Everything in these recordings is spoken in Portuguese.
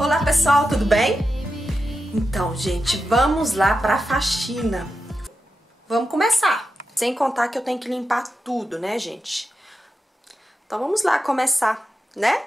Olá pessoal, tudo bem? Então, gente, vamos lá para a faxina. Vamos começar. Sem contar que eu tenho que limpar tudo, né, gente? Então vamos lá começar, né?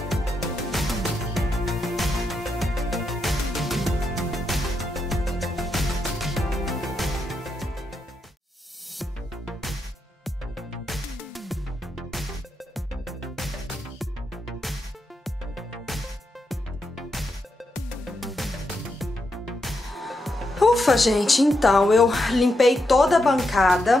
Ufa, gente, então eu limpei toda a bancada.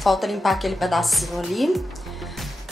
Falta limpar aquele pedacinho ali.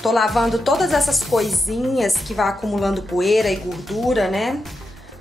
Tô lavando todas essas coisinhas que vai acumulando poeira e gordura, né?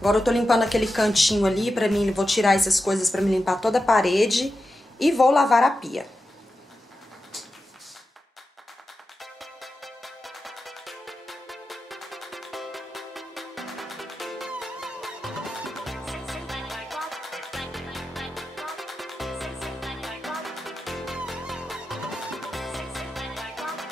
Agora eu tô limpando aquele cantinho ali pra mim, vou tirar essas coisas pra me limpar toda a parede e vou lavar a pia.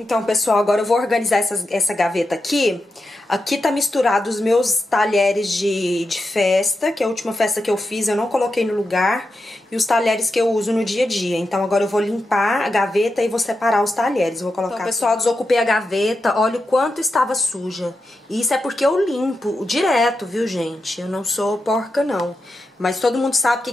Então, pessoal, agora eu vou organizar essa, essa gaveta aqui. Aqui tá misturado os meus talheres de, de festa, que é a última festa que eu fiz, eu não coloquei no lugar. E os talheres que eu uso no dia a dia. Então, agora eu vou limpar a gaveta e vou separar os talheres. Vou colocar... Então, pessoal, desocupei a gaveta. Olha o quanto estava suja. E isso é porque eu limpo direto, viu, gente? Eu não sou porca, não. Mas todo mundo sabe que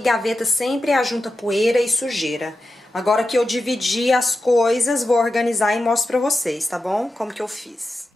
gaveta sempre ajunta poeira e sujeira. Agora que eu dividi as coisas, vou organizar e mostro pra vocês, tá bom? Como que eu fiz.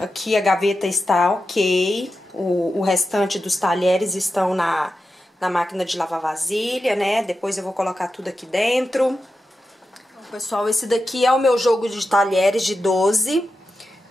Aqui a gaveta está ok, o, o restante dos talheres estão na, na máquina de lavar vasilha, né? Depois eu vou colocar tudo aqui dentro. Então, pessoal, esse daqui é o meu jogo de talheres de 12.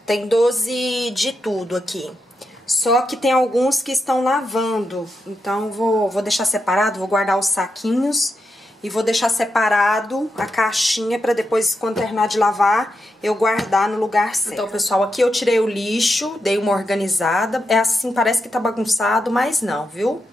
Tem 12 de tudo aqui. Só que tem alguns que estão lavando. Então, vou, vou deixar separado, vou guardar os saquinhos e vou deixar separado a caixinha para depois, quando terminar de lavar, eu guardar no lugar certo. Então, pessoal, aqui eu tirei o lixo, dei uma organizada. É assim, parece que tá bagunçado, mas não, viu?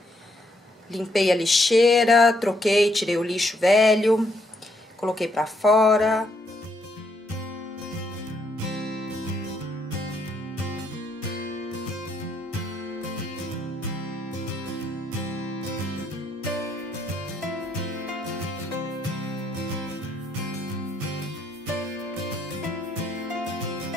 Limpei a lixeira, troquei, tirei o lixo velho, coloquei pra fora.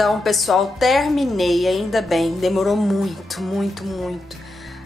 Então, pessoal, terminei, ainda bem. Demorou muito, muito, muito.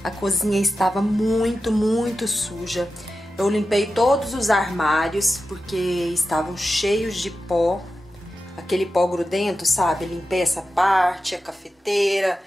A cozinha estava muito, muito suja. Eu limpei todos os armários porque estavam cheios de pó. Aquele pó grudento, sabe? Limpei essa parte, a cafeteira.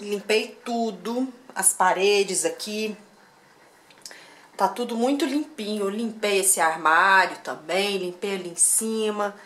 Limpei tudo, as paredes aqui. Tá tudo muito limpinho. Eu limpei esse armário também, limpei ali em cima.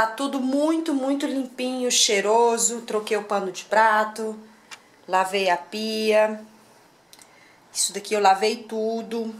Tá tudo muito, muito limpinho, cheiroso. Troquei o pano de prato, lavei a pia. Isso daqui eu lavei tudo.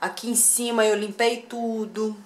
Aqui em cima eu limpei tudo.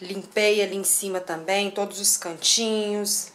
Limpei ali em cima também, todos os cantinhos.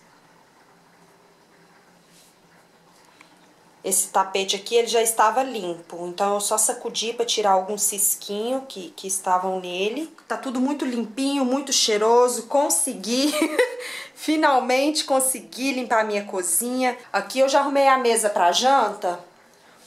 Esse tapete aqui, ele já estava limpo, então eu só sacudi para tirar algum cisquinho que, que estavam nele. Tá tudo muito limpinho, muito cheiroso, consegui, finalmente consegui limpar a minha cozinha. Aqui eu já arrumei a mesa para janta,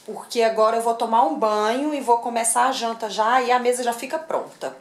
porque agora eu vou tomar um banho e vou começar a janta já e a mesa já fica pronta.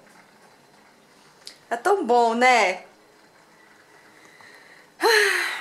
É tão bom, né? Ah.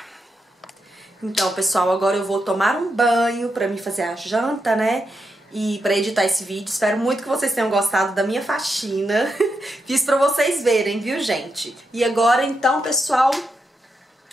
Então, pessoal, agora eu vou tomar um banho pra me fazer a janta, né? E pra editar esse vídeo. Espero muito que vocês tenham gostado da minha faxina. Fiz pra vocês verem, viu, gente? E agora, então, pessoal,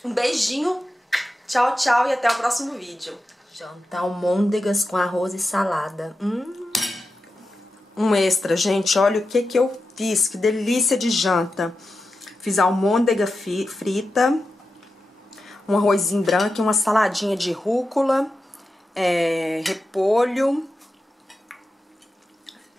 um beijinho. Tchau, tchau e até o próximo vídeo. Jantar almôndegas com arroz e salada. Hum. Um extra, gente. Olha o que que eu fiz. Que delícia de janta. Fiz almôndega frita um arrozinho branco, uma saladinha de rúcula, é, repolho,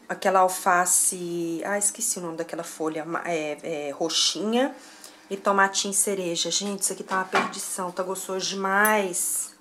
aquela alface, ah, esqueci o nome daquela folha, é, é, roxinha e tomatinho cereja. Gente, isso aqui tá uma perdição, tá gostoso demais.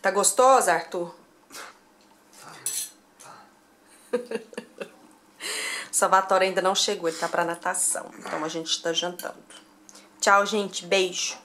Tá gostoso, Arthur? Salvatore ainda não chegou, ele tá pra natação. Então a gente tá jantando. Tchau, gente. Beijo.